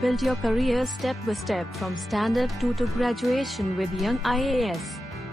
Build your career step by step from standard 2 to graduation with Young IAS.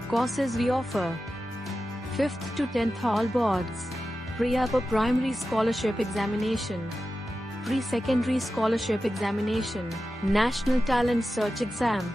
Courses we offer. 5th to 10th All Boards, Pre Upper Primary Scholarship Examination, Pre Secondary Scholarship Examination, National Talent Search Exam,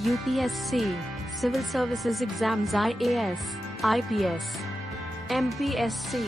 UPSC, Civil Services Exams IAS, IPS, MPSC,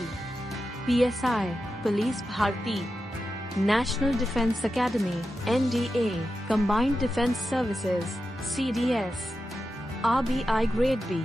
PSI, Police Bharti, National Defense Academy, NDA, Combined Defense Services, CDS, RBI Grade B,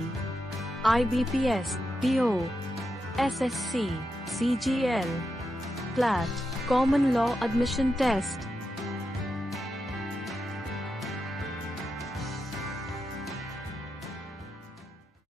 IBPS, PO, SSC, CGL, CLAT, Common Law Admission Test,